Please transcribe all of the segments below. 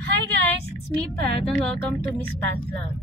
Hi guys, it's me Pat and welcome to Miss Pat Vlog.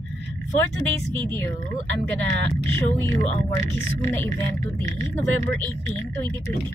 For today's video, I'm gonna show you our Kisuna event today, November 18, 2023.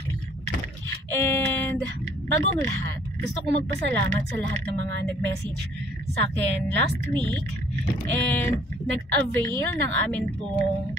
And bagong lahat, gusto kong magpasalamat sa lahat ng mga nag-message sa akin last week and nag-avail ng amin pong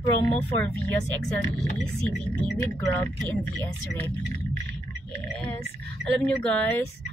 promo for Vios XLE CVT with Grub TNVS ready. Yes, alam nyo guys,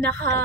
naka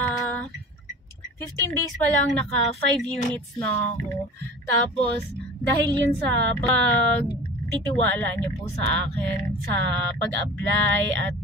15 days pa lang naka 5 units na ako. Tapos dahil yun sa pag titiwala niyo po sa akin sa pag-apply at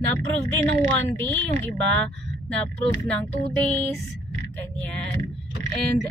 na-approve din ng 1 day yung iba na-approve ng 2 days ganyan and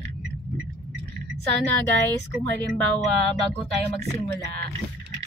sana guys kung halimbawa bago tayo magsimula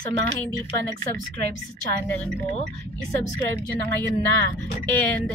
sa mga hindi pa nag-subscribe sa channel ko i-subscribe nyo na ngayon na and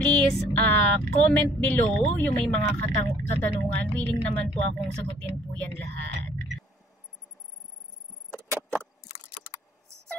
please uh, comment below yung may mga katanungan. Willing naman po akong sagutin po yan lahat.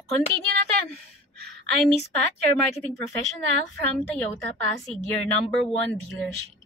Continue natin. I'm Miss Pat, your marketing professional from Toyota Pasig, your number one dealership.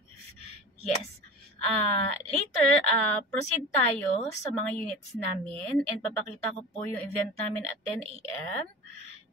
Yes. Uh, later, uh, proceed tayo sa mga units namin and papakita ko po yung event namin at 10 a.m.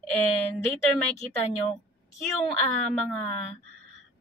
And later makikita nyo yung uh, mga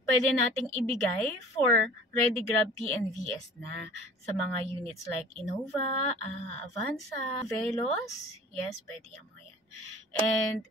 pwede nating ibigay for Ready Grab TNVS na sa mga units like Innova, uh, Avanza, Velos. Yes, pwede yung mga yan. And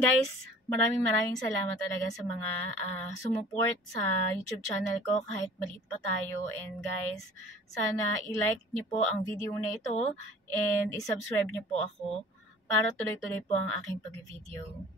guys, maraming maraming salamat talaga sa mga uh, sumuport sa YouTube channel ko kahit maliit pa tayo. And guys, sana i-like niyo po ang video na ito and i-subscribe niyo po ako para tuloy-tuloy po ang aking pag-video.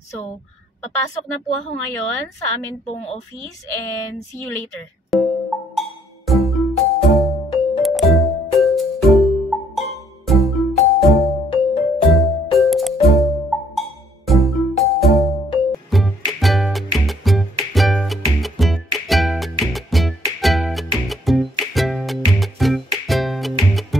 So, papasok na po ako ngayon sa amin pong office and see you later.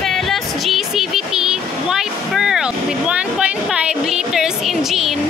Velos GCVT White Pearl with 1.5 liters engine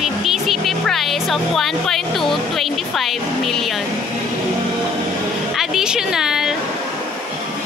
with TCP price of 1.225 million. Additional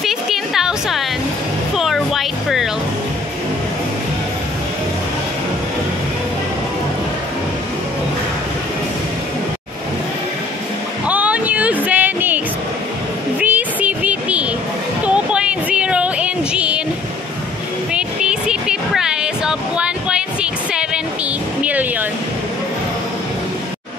15,000 for White Pearl.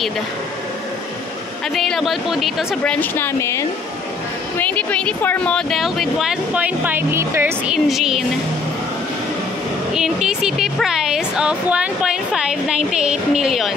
Hybrid. Available po dito sa branch namin. 2024 model with 1.5 liters engine. In TCP price of 1.598 million.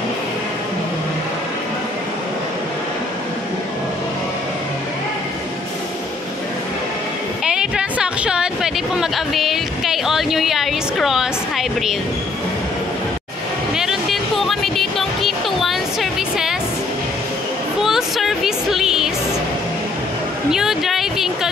Any transaction, pwede po mag-avail kay All New Yaris Cross Hybrid.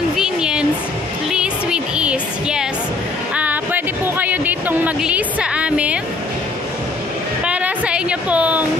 Convenience, lease with ease. Yes, ah pwede po kayo ditong mag-lease sa amin para sa inyo pong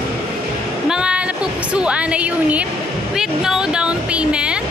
mga napupusuan na unit with no down payment,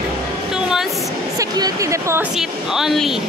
2 months security deposit only.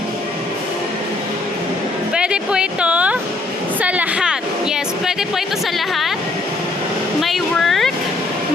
Pwede po ito sa lahat. Yes, pwede po ito sa lahat. May work,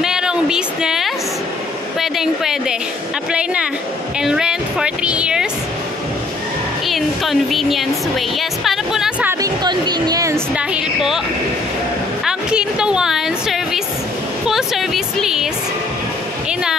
merong business, pwedeng pwede. Apply na. And rent for 3 years in convenience way. Yes, paano po nasabing convenience? Dahil po, ang Kinto One service, full service lease in a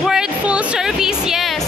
word full service, yes.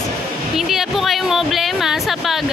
Hindi na po kayo problema sa pag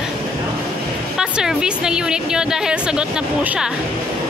pa-service ng unit nyo dahil sagot na po siya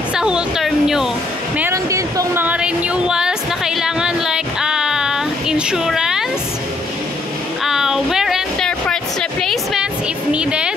sa whole term nyo. Meron din pong mga insurance, uh, wear and tear parts replacements if needed.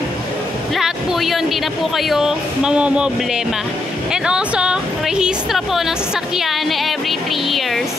Lahat po yun, di na po kayo mamomoblema. And also, rehistro po ng sasakyan every 3 years.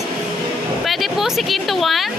Pwede po si Kinto One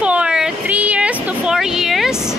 for 3 years to 4 years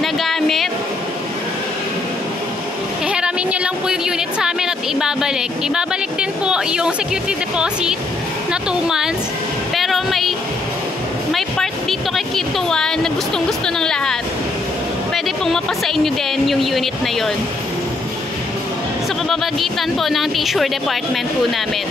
na gamit. Heheramin nyo lang po yung unit sa amin at ibabalik. Ibabalik din po yung security deposit na 2 months. May part dito kay Kinto One na gustong gusto ng lahat. Pwede pong mapasa inyo din yung unit na yon sa kababagitan po ng tissue department po namin.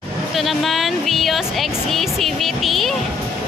Ito naman, Vios XE CVT.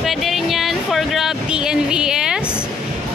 Pwede rin yan for Grab TNVS.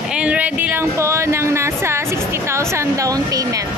And ready lang po ng nasa 60,000 down payment.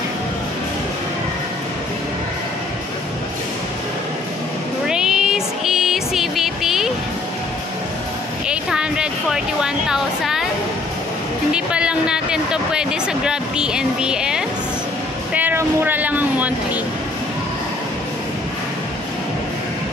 841,000. Hindi pa lang natin to pwede sa Grab TNVS. Pero mura lang ang monthly.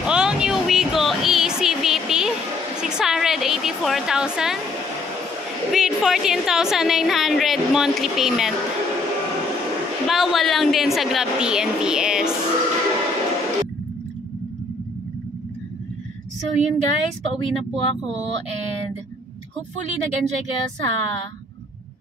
All new Wigo ECVT 684,000 with 14,900 monthly payment. Bawal lang din sa Grab TNVS. So yun guys, pauwi na po ako and hopefully nag-enjoy kayo sa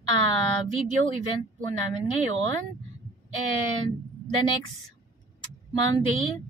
uh, video event po namin ngayon. And the next Monday,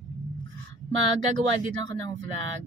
magagawa din ako ng vlog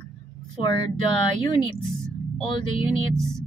for the units, all the units.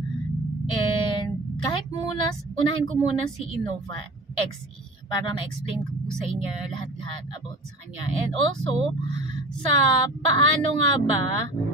And kahit muna, unahin ko muna si Innova XE para ma-explain ko po sa inyo lahat-lahat about sa kanya. And also, sa paano nga ba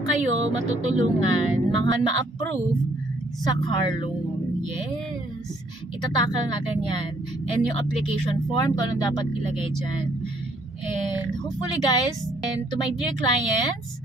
kayo matutulungan ma-approve sa car loan. Yes. Itatakal natin yan. And yung application form, kung anong dapat ilagay dyan. And hopefully guys, and to my dear clients,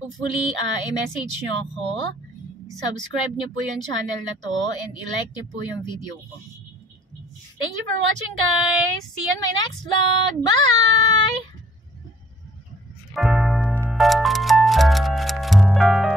hopefully uh, i-message nyo ako. Subscribe nyo po yung channel na to and i-like nyo po yung video ko. Thank you for watching guys. See you in my next vlog.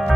Bye!